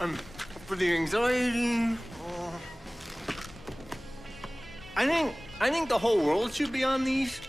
Um, for the anxiety. I think I think the whole world should be on these.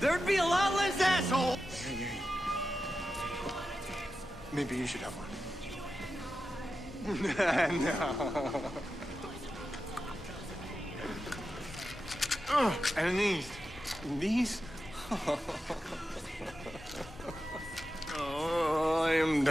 There'd be a lot less assholes. Maybe you should have one. no. Oh, and these. These?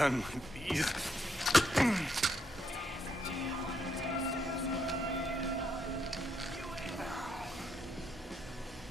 done with these.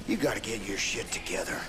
You gotta get your shit together.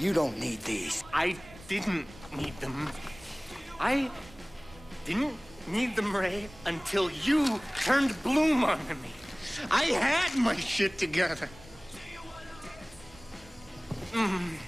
You don't need these. I didn't need them. I didn't need them, Ray, until you turned Blume on me. I had my shit together. Mm.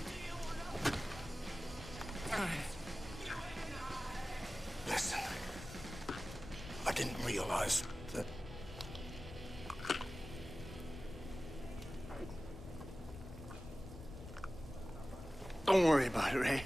Don't worry about it, Ray.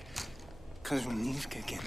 Because when these kick in,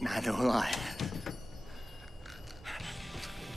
neither will I.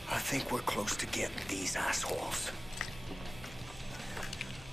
I think we're close to getting these assholes.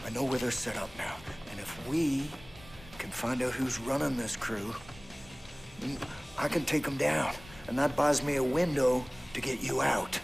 I know where they're set up now, and if we can find out who's running this crew, mm, I can take them down, and that buys me a window to get you out.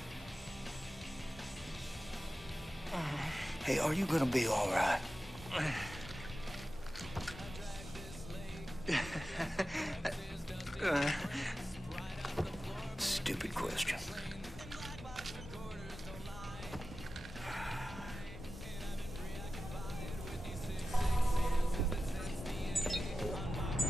Hey, are you gonna be all right?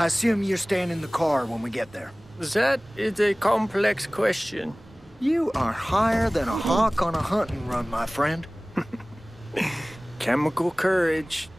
I assume you're staying in the car when we get there. That is a complex question. You are higher than a hawk on a hunting run, my friend. Chemical courage.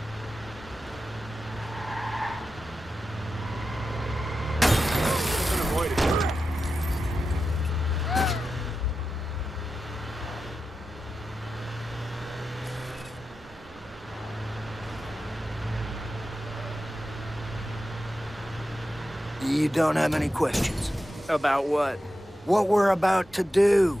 You don't have any questions. About what? What we're about to do.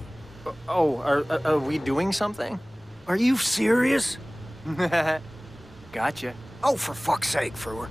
Oh, are, are- we doing something? Are you serious? Gotcha. Oh, for fuck's sake, Frewer.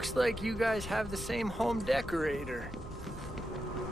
Looks like you guys have the same home decorator.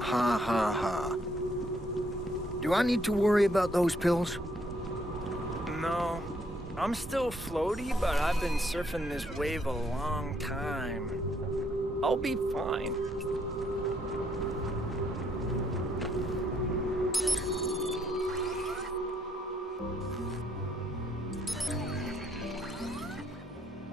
Ha ha ha. Do I need to worry about those pills? No. I'm still floaty, but I've been surfing this wave a long time. I'll be fine.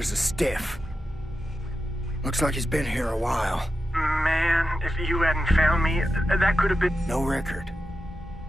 There's a stiff. Looks like he's been here a while. Man, if you hadn't found me, that could have been. No record.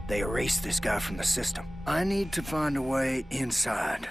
They erased this guy from the system. I need to find a way inside.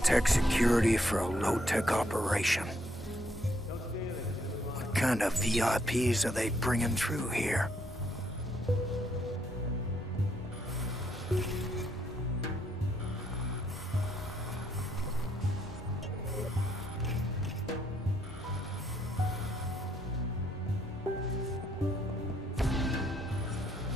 High-tech security for a low-tech operation. What kind of VIPs are they bringing through here?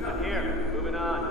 Nothing here. Moving on.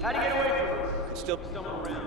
How'd you get away from us? Still stumbling around.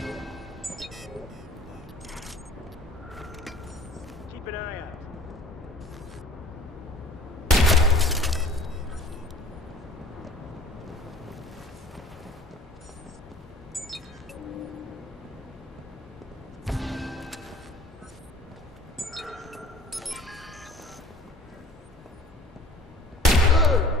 Oh!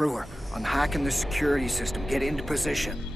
Frewer, I'm hacking the security system. Get into position.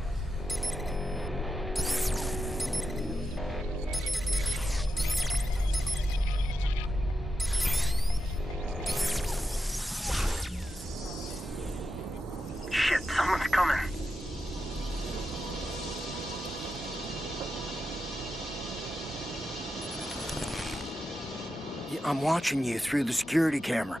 I'm watching you through the security camera.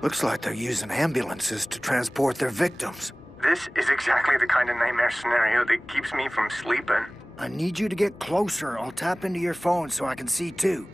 Looks like they're using ambulances to transport their victims. This is exactly the kind of nightmare scenario that keeps me from sleeping. I need you to get closer. I'll tap into your phone so I can see too.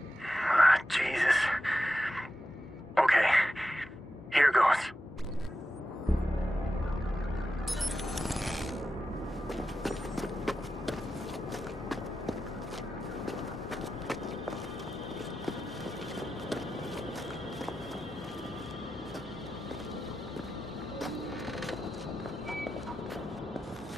Ah, Jesus.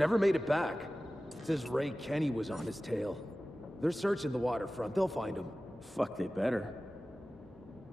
Never made it back. Says Ray Kenney was on his tail. They're searching the waterfront. They'll find him. Fuck, they better.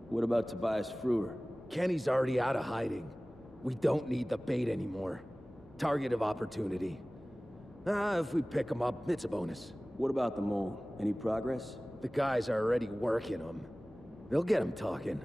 What about Tobias Frewer? Kenney's already out of hiding. We don't need the bait anymore. Target of opportunity. Ah, if we pick him up, it's a bonus. What about the mole? Any progress? The guys are already working him. They'll get him talking.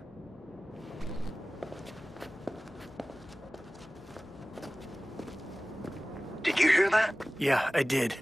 Did you hear that? Yeah, I did.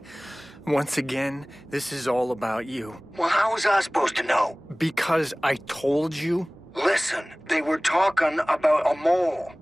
Once again, this is all about you. Well, how was I supposed to know? Because I told you? Listen, they were talking about a mole.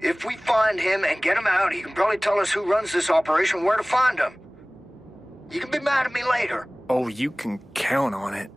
If we find him and get him out, he can probably tell us who runs this operation, where to find him. You can be mad at me later. Oh, you can count on it.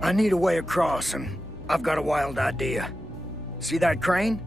I need a way across, and I've got a wild idea. See that crane?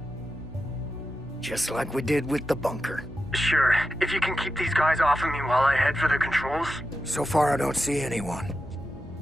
Just like we did with the bunker. Sure, if you can keep these guys off of me while I head for the controls. So far, I don't see anyone.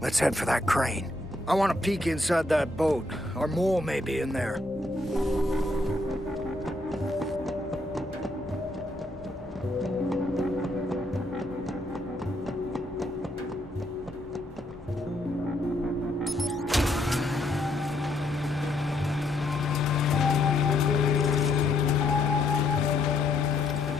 Let's head for that crane. I want to peek inside that boat. Our mole may be in there.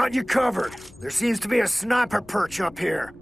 Got you covered. There seems to be a sniper perch up here.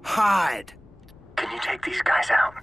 Hide. Can you take these guys out?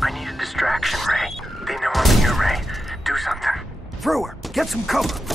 I need a distraction, Ray. They know I'm here, Ray. Do something. Frewer, get some cover.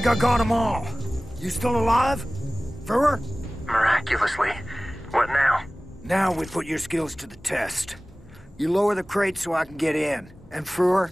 Think I got them all. You still alive? Frewer? Miraculously. What now? Now we put your skills to the test. You lower the crate so I can get in. And Frewer,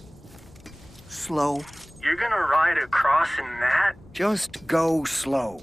slow. You're gonna ride across in that? Just go slow.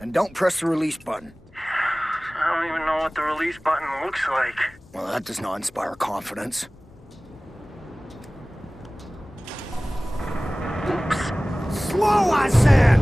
And don't press the release button. I don't even know what the release button looks like. Well, that does not inspire confidence. Slow, I said!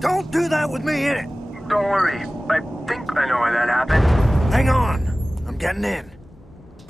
Don't do that with me in it. Don't worry. I think I know why that happened. Hang on. I'm getting in.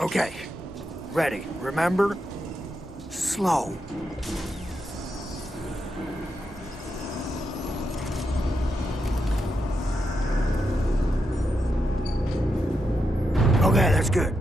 Okay. Ready. Remember? Slow. Okay, that's good.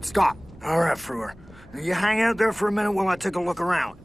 Stop. All right, Frewer. You hang out there for a minute while I take a look around.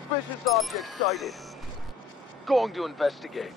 Suspicious object sighted. Going to investigate.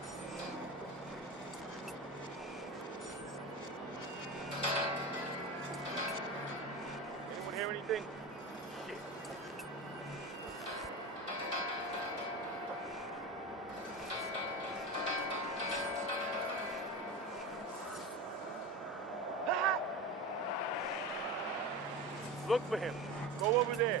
Look for him. Go over there.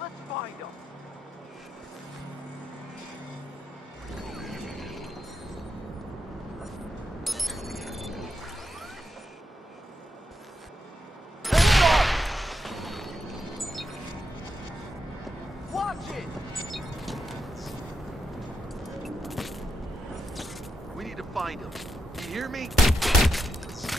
Let's find him.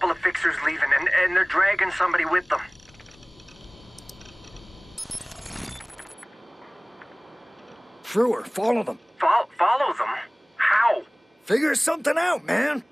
Couple of fixers leaving, and, and they're dragging somebody with them. Frewer, follow them. Fol- follow them? How? Figure something out, man.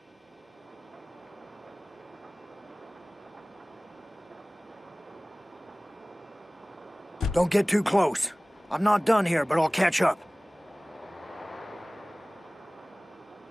Don't get too close. I'm not done here, but I'll catch up.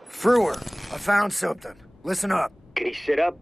Frewer, I found something. Listen up. Can he sit up?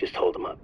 Just hold him up.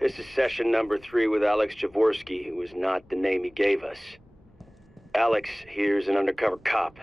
This is session number three with Alex Javorsky, who is not the name he gave us. Alex here's an undercover cop.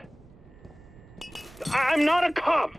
I'm not a cop.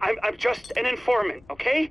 I'm, I'm just an informant, okay?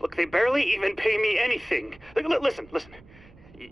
Look, they barely even pay me anything. Listen, listen.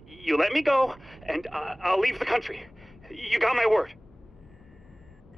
You let me go, and uh, I'll leave the country. You got my word.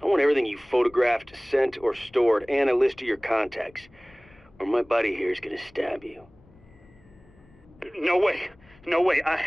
I want everything you photographed, sent, or stored, and a list of your contacts. Or my buddy here is gonna stab you. No way. No way. I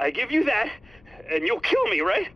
I give you that, and you'll kill me, right?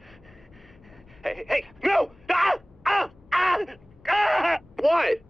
Hey, hey, no! Ah! Ah! Ah! ah! What?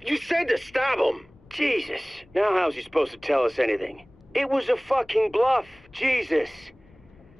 You said to stab him! Jesus. Now how's he supposed to tell us anything? It was a fucking bluff. Jesus.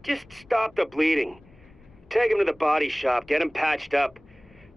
Just stop the bleeding. Take him to the body shop, get him patched up.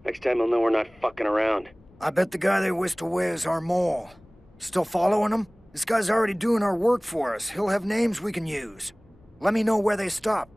Next time he'll know we're not fucking around. I bet the guy they whisked away is our mole. Still following him? This guy's already doing our work for us. He'll have names we can use. Let me know where they stop.